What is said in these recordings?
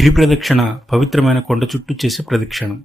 గిరి ప్రదక్షిణ పవిత్రమైన కొండ చుట్టూ చేసే ప్రదక్షిణం.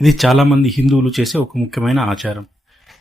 ఇది చాలామంది హిందువులు చేసే ఒక ముఖ్యమైన ఆచారం.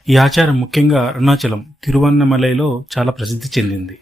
ఈ ఆచారం ముఖ్యంగా అరుణాచలం తిరువన్నమలైలో చాలా ప్రసిద్ధి చెందింది.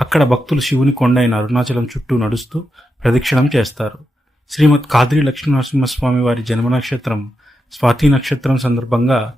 అక్కడ భక్తులు శివుని కొండైన అరుణాచలం చుట్టూ నడుస్తూ ప్రదక్షిణం చేస్తారు. శ్రీమద్ కాద్రి లక్ష్మీనరసింహస్వామి వారి జన్మ నక్షత్రం స్వాతి నక్షత్రం సందర్భంగా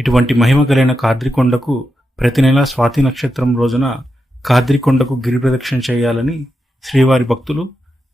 ఇటువంటి మహిమ కలిగిన కాద్రికొండకు ప్రతి నెల స్వాతి నక్షత్రం రోజున కాద్రికొండకు గిరి ప్రదక్షిణ చేయాలని శ్రీవారి భక్తులు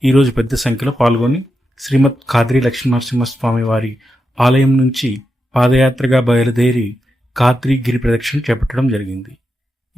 ఈరోజు పెద్ద సంఖ్యలో పాల్గొని శ్రీమద్ కాద్రి లక్ష్మీనరసింహస్వామి వారి ఆలయం నుంచి పాదయాత్రగా బయలుదేరి కాద్రి గిరి ప్రదక్షిణ చేపట్టడం జరిగింది.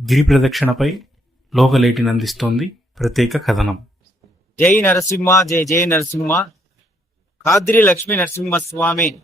గిరి ప్రదక్షిణపై లోకలేటిని అందిస్తోంది ప్రత్యేక కథనం. జై నరసింహ జై జై నరసింహ. కాద్రి లక్ష్మీ నరసింహస్వామి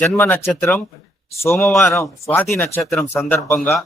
జన్మ నక్షత్రం సోమవారం స్వాతి నక్షత్రం సందర్భంగా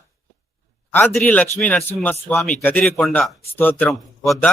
ఖాద్రి లక్ష్మీ నరసింహస్వామి కదిరికొండ స్తోత్రం వద్ద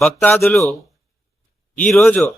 భక్తాదులు ఈరోజు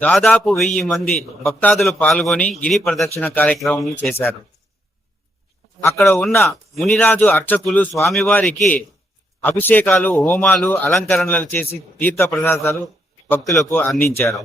దాదాపు వెయ్యి మంది భక్తాదులు పాల్గొని గిరి ప్రదక్షిణ కార్యక్రమం చేశారు. అక్కడ ఉన్న మునిరాజు అర్చకులు స్వామివారికి అభిషేకాలు హోమాలు అలంకరణలు చేసి తీర్థ ప్రసాదాలు భక్తులకు అందించారు.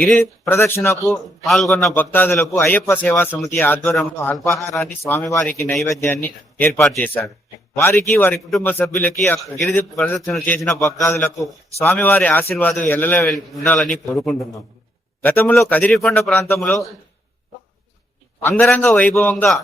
గిరి ప్రదక్షిణకు పాల్గొన్న భక్తాదులకు అయ్యప్ప సేవా సమితి ఆధ్వర్యంలో అల్పాహారాన్ని స్వామివారికి నైవేద్యాన్ని ఏర్పాటు చేశారు. వారికి వారి కుటుంబ సభ్యులకి గిరిజ ప్రదక్షిణ చేసిన భక్తాదులకు స్వామివారి ఆశీర్వాదం ఎల్లలే ఉండాలని కోరుకుంటున్నాం. గతంలో కదిరికొండ ప్రాంతంలో అంగరంగ వైభవంగా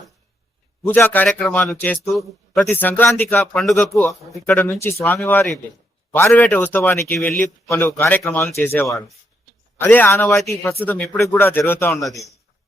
పూజా కార్యక్రమాలు చేస్తూ ప్రతి సంక్రాంతి పండుగకు ఇక్కడ నుంచి స్వామివారి పారువేట ఉత్సవానికి వెళ్ళి పలు కార్యక్రమాలు చేసేవారు. అదే ఆనవాయితీ ప్రస్తుతం ఇప్పటికి కూడా జరుగుతూ ఉన్నది.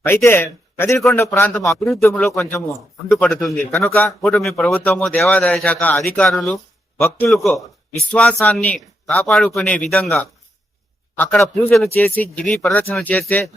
అయితే కదిరికొండ ప్రాంతం అభివృద్ధిలో కొంచెం ఉంటుపడుతుంది కనుక కూటమి ప్రభుత్వము దేవాదాయ శాఖ అధికారులు భక్తులకు విశ్వాసాన్ని కాపాడుకునే విధంగా అక్కడ పూజలు చేసి గిరి ప్రదర్శన చేస్తే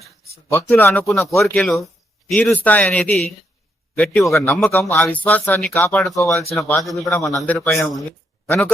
భక్తులు అనుకున్న కోరికలు తీరుస్తాయనేది గట్టి ఒక నమ్మకం. ఆ విశ్వాసాన్ని కాపాడుకోవాల్సిన బాధ్యత కూడా మనందరిపైన ఉంది. కనుక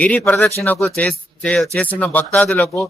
గిరి ప్రదక్షిణకు చే- చేస్తున్న భక్తాదులకు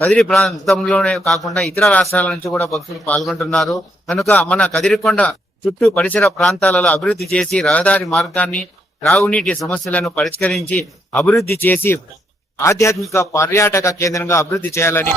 కదిరి ప్రాంతంలోనే కాకుండా ఇతర రాష్ట్రాల నుంచి కూడా భక్తులు పాల్గొంటున్నారు. కనుక మన కదిరికొండ చుట్టూ పరిసర ప్రాంతాలలో అభివృద్ధి చేసి రహదారి మార్గాన్ని త్రాగునీటి సమస్యలను పరిష్కరించి అభివృద్ధి చేసి ఆధ్యాత్మిక పర్యాటక కేంద్రంగా అభివృద్ధి చేయాలని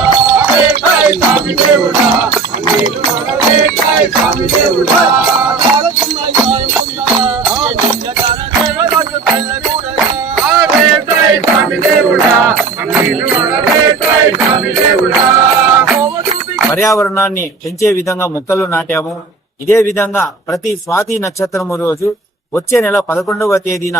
పర్యావరణాన్ని పెంచే విధంగా మొక్కలు నాటాము. ఇదే విధంగా ప్రతి స్వాతి నక్షత్రము రోజు వచ్చే నెల పదకొండవ తేదీన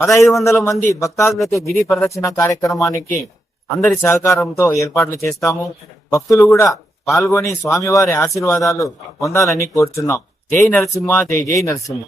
పదహైదు వందల మంది భక్తాదులతో గిరి ప్రదక్షిణ కార్యక్రమానికి అందరి సహకారంతో ఏర్పాట్లు చేస్తాము. భక్తులు కూడా పాల్గొని స్వామివారి ఆశీర్వాదాలు పొందాలని కోరుచున్నాం. జై నరసింహ జై జై నరసింహ.